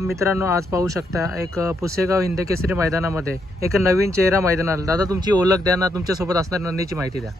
मित्रांनो आज पाहू शकता एक पुसेगाव हिंदकेसरी मैदानामध्ये एक नवीन चेहरा मैदानाला दादा तुमची ओळख द्या ना तुमच्यासोबत असणाऱ्या नंदीची माहिती द्या.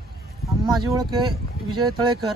माझी ओळख आहे विजय तळेकर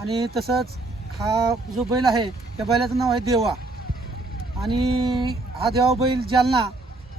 आणि तसंच हा जो बैल आहे त्या बैलाचं नाव आहे देवा. आणि हा देवा बैल जालना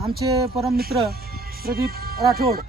आमचे परम मित्र प्रदीप राठोड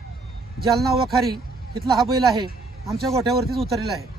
जालना वखारी इथला हा बैल आहे आमच्या गोठ्यावरतीच उतरलेला आहे.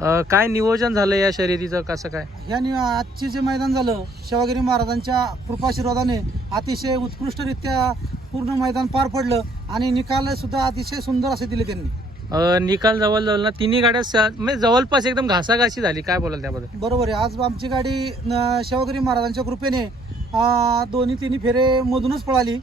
अ, काय नियोजन झालं या शर्यतीचं? कसं काय? याने आजचे जे मैदान झालं शिवागिरी महाराजांच्या कृपाशीर्वादाने अतिशय उत्कृष्टरित्या पूर्ण मैदान पार पडलं आणि निकाल सुद्धा अतिशय सुंदर असे दिले त्यांनी. अ, निकाल जवळ जवळ ना तिन्ही गाड्या स- म्हणजे जवळपास एकदम घासाघाशी झाली. काय बोलाल त्याबद्दल? बरोबर आहे. आज आमची गाडी न- शिवगिरी महाराजांच्या कृपेने आ, दोन्ही तिन्ही फेरे मधूनच पळाली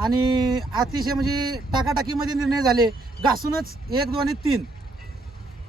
आणि अतिशय म्हणजे टाकाटाकीमध्ये निर्णय झाले. घासूनच एक दोन आणि तीन.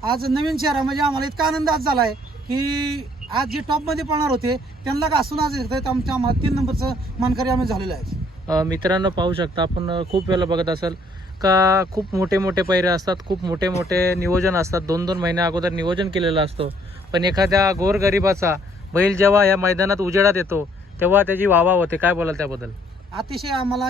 आज नवीन चेहरा म्हणजे आम्हाला इतका आनंद आज झाला आहे की आज जे टॉपमध्ये पळणार होते त्यांना घासून आज येत आमच्या आम्हाला तीन नंबरचं मानकरी आम्ही झालेलं आहे. मित्रांनो पाहू शकता आपण खूप वेळेला बघत असाल का खूप मोठे मोठे पैरे असतात खूप मोठे मोठे नियोजन असतात. दोन दोन महिन्या अगोदर नियोजन केलेलं असतो. पण एखाद्या गोरगरिबाचा बैल जेव्हा या मैदानात उजेडात येतो तेव्हा त्याची वावा होते. काय बोलाल त्याबद्दल? अतिशय आम्हाला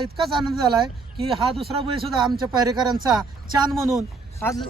इतकाच आनंद झाला आहे की हा दुसरा बैल सुद्धा आमच्या पायरेकरांचा चांद म्हणून आज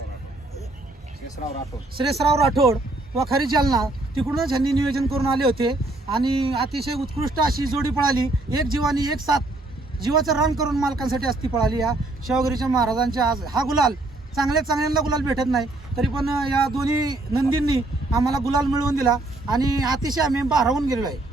श्रेयसराव राठोड. वखारी जालना तिकडूनच ह्यांनी नियोजन करून आले होते. आणि अतिशय उत्कृष्ट अशी जोडी पळाली. एक जीवानी एक साथ जीवाचं रन करून मालकांसाठी असती पळाली या. शिवगिरीच्या महाराजांच्या आज हा गुलाल. चांगल्या चांगल्यांना गुलाल भेटत नाही. तरी पण या दोन्ही नंदींनी आम्हाला गुलाल मिळवून दिला. आणि अतिशय आम्ही भारावून गेलेलो आहे.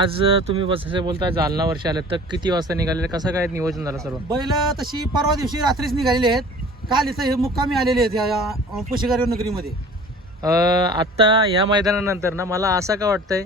आज तुम्ही बस असे बोलताय जालना वर्षी आले तर किती वाजता निघाले कसं काय नियोजन झालं सर्व? बैल तशी परवा दिवशी रात्रीच निघालेले आहेत. काल इथं हे मुक्कामी आलेले आहेत या- या पुशेगारी नगरीमध्ये. आत्ता या मैदानानंतर ना मला असं का वाटतंय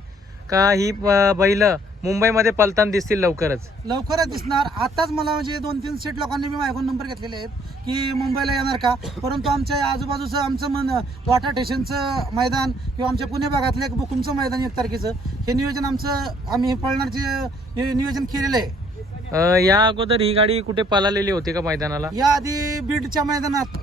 का ही ब- बैल मुंबईमध्ये पलताना दिसतील लवकरच? लवकरच दिसणार. आताच मला म्हणजे दोन तीन सीट लोकांनी मी माझ्याकडून नंबर घेतलेले आहेत की मुंबईला येणार का? परंतु आमच्या आजूबाजूचं आमचं मन वाटा स्टेशनचं मैदान किंवा आमच्या पुणे भागातलं एक बुकुमचं मैदान एक तारखेचं हे नियोजन आमचं आम्ही पळणारचे नियोजन केलेलं आहे. अ, या अगोदर ही गाडी कुठे पळालेली होती का मैदानाला? याआधी बीडच्या मैदानात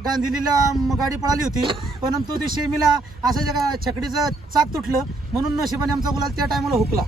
गांधीलीला म- गाडी पळाली होती परंतु ती शेमीला असं जगा छकडीचं चाक तुटलं म्हणून नशिबाने आमचा गुलाल त्या टायमाला हुकला.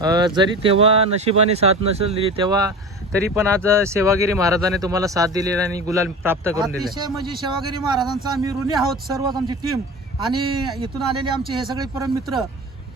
अ, जरी तेव्हा नशिबाने साथ नसेल दिली तेव्हा तरी पण आज सेवागिरी महाराजाने तुम्हाला साथ दिली आणि गुलाल प्राप्त करून दिले. अतिशय म्हणजे शिवागिरी महाराजांचा आम्ही ऋणी आहोत सर्वच आमची टीम आणि इथून आलेले आमचे हे सगळे परम मित्र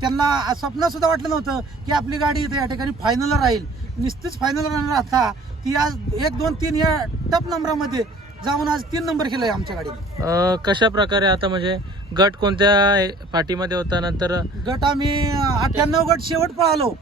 त्यांना स्वप्न सुद्धा वाटलं नव्हतं की आपली गाडी इथे या ठिकाणी फायनलला राहील. नुसतीच फायनलला राहणार आता ती आज एक दोन तीन या टप नंबरामध्ये जाऊन आज तीन नंबर केलाय आमच्या गाडीने. कशा प्रकारे आता म्हणजे गट कोणत्या पाठीमध्ये होता? नंतर गट आम्ही अठ्ठ्याण्णव गट शेवट पळालो.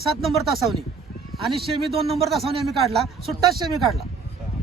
सात नंबर तासावनी आणि शेमी दोन नंबर तासावनी आम्ही काढला. सुट्टाच शेमी काढला.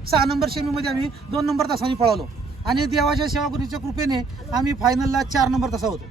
सहा नंबर शेमीमध्ये आम्ही दोन नंबर तासावनी पळालो. आणि देवाच्या सेवागुरीच्या कृपेने आम्ही फायनलला चार नंबर तासा होतो.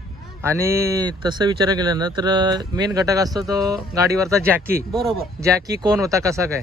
आणि तसं विचार केलं ना तर मेन घटक असतो तो गाडीवरचा जॅकी. बरोबर. जॅकी कोण होता कसा काय?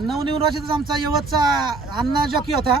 नवनिर्वाचितच आमचा यवतचा अण्णा जॉकी होता.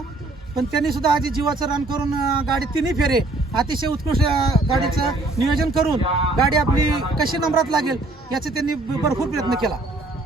पण त्यांनी सुद्धा आधी जीवाचं रन करून अं, गाडी तिन्ही फेरे अतिशय उत्कृष्ट अं, गाडीचं नियोजन करून गाडी आपली कशी नंबरात लागेल याचे त्यांनी भरपूर प्रयत्न केला.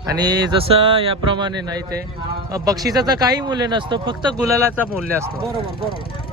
आणि जसं याप्रमाणे नाही ते बक्षिसाचं काही मूल्य नसतं फक्त गुलालाचा मूल्य असतो. बरोबर बरोबर.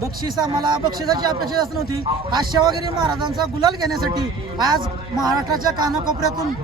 बक्षीस आम्हाला बक्षिसाची अपेक्षा जास्त नव्हती. आज शिवागिरी महाराजांचा गुलाल घेण्यासाठी आज महाराष्ट्राच्या कानाकोपऱ्यातून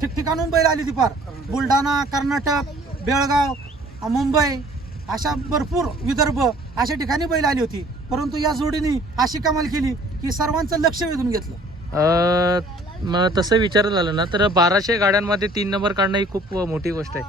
ठिकठिकाणून बैल आली ती पार. बुलढाणा कर्नाटक बेळगाव अ, मुंबई अशा भरपूर विदर्भ अशा ठिकाणी बैल आली होती. परंतु या जोडीने अशी कमाल केली की सर्वांचं लक्ष वेधून घेतलं. अ, मग तसं विचार झालं ना तर बाराशे गाड्यांमध्ये तीन नंबर काढणं ही खूप मोठी गोष्ट आहे.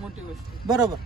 मोठी गोष्ट बरोबर.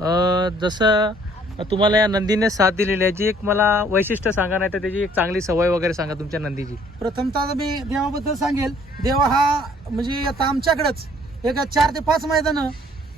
अ, जसं तुम्हाला या नंदीने साथ दिलेली आहे जी एक मला वैशिष्ट्य सांगा नाही तर त्याची एक चांगली सवय वगैरे सांगा तुमच्या नंदीची प्रथमतः मी देवाबद्दल सांगेल देवा हा म्हणजे आता आमच्याकडेच एक चार ते पाच मैदानं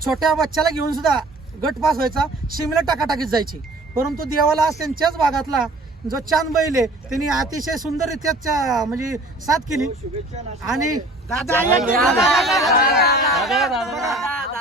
छोट्या बच्च्याला घेऊन सुद्धा गट पास व्हायचा शिमला टाकाटाकीत जायची परंतु देवाला आज त्यांच्याच भागातला जो चांद बैल आहे त्यांनी अतिशय सुंदररित्या म्हणजे साथ केली आणि दादा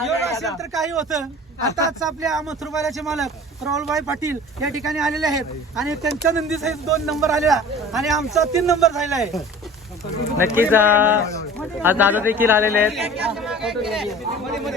एवढं असेल तर काही होतं आताच आपल्या मथुरबाल्याचे मालक राहुलभाई पाटील या ठिकाणी आलेले आहेत. आणि त्यांच्या नंदी सहित दोन नंबर आलेला आणि आमचा तीन नंबर झालेला आहे. नक्कीच आज दादा देखील आलेले आहेत.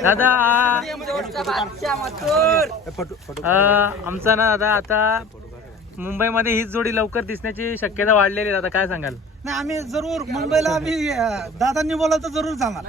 दादा आमचा ना दादा आता मुंबईमध्ये हीच जोडी लवकर दिसण्याची शक्यता वाढलेली आहे. दादा काय सांगाल? नाही आम्ही जरूर मुंबईला आम्ही अं, दादांनी बोलवलं तर जरूर जाणार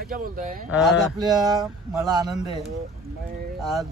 आज आपल्या मला आनंद आहे. आज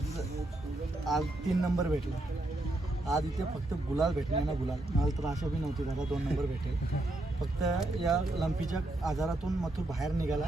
आज तीन नंबर भेटला. आज इथे फक्त गुलाल भेटणार ना गुलाल. मला तर आशा बी नव्हती दादा दोन नंबर भेटेल. फक्त या लंपीच्या आजारातून मथुर बाहेर निघाला.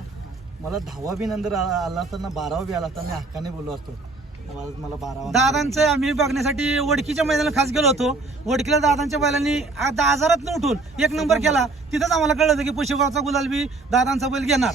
मला दहावा बी नंतर आ- आला असताना बारावा बी आला असता मी हक्काने बोललो असतो. मला दादांचं आम्ही बघण्यासाठी वडकीच्या मैदानाला खास गेलो होतो. वडकीला दादांच्या बैलांनी आ- आजारात उठून एक नंबर केला. तिथंच आम्हाला कळलं होतं की पुशेगावचा गुलाल बी दादांचा बैल घेणार.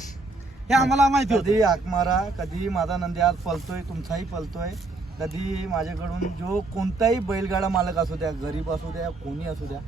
हे आम्हाला माहिती होतं. कधी हाक मारा कधी माझा नंदी आज पलतोय तुमचाही पलतोय कधी माझ्याकडून जो कोणताही बैलगाडा मालक असू द्या गरीब असू द्या कोणी असू द्या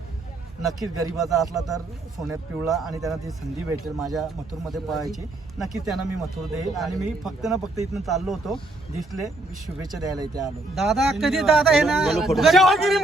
नक्कीच गरीबाचा असला तर सोन्यात पिवळा आणि त्यांना ती संधी भेटेल माझ्या मथुरमध्ये पळायची. नक्कीच त्यांना मी मथुर देईल आणि मी फक्त ना फक्त इथून चाललो होतो. दिसले मी शुभेच्छा द्यायला इथे आलो. दादा कधी दादा हे ना महाराज की!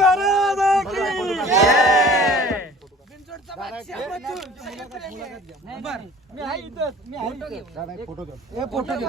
बर मी आहे इथंच, मी आहे इथंच. हे फोटो घे. फोटो घे,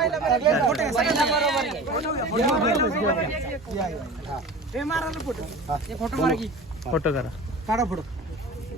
सगळ्यांना. या, या. हे मारा ना फोटो हे फोटो. मारा की. फोटो करा. काढा फोटो.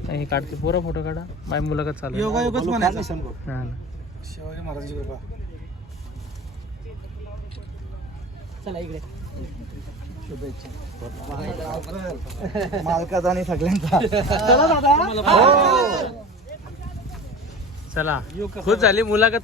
नाही काढते. पुरा फोटो काढा. माझी मुलाखत चालू. योगा योगच म्हणायचं. हा. ना. शिवाजी महाराजांची कृपा. चला इकडे. शुभेच्छा मालकाचा आणि सगळ्यांचा. चला दादा. चला. खूप झाली मुलाखत.